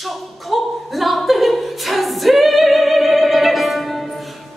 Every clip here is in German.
Schokolade versüßt.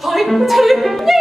Heute nicht.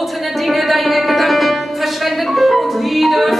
verbotene Dinge deine Gedanken verschwenden und wieder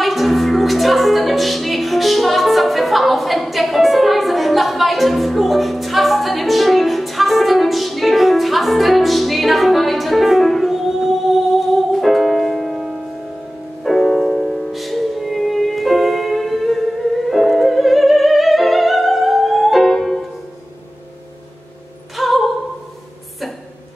weiten Flugtasten im Schnee, schwarzer Pfeffer auf Entdeckungsreise, nach weitem Flug, Tasten im Schnee, Tasten im Schnee, Tasten im Schnee, nach weitem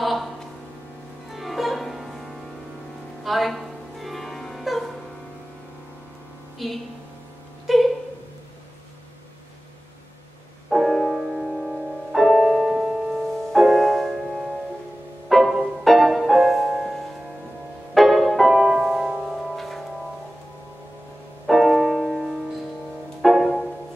아,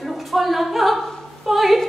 Flucht voller Arbeit.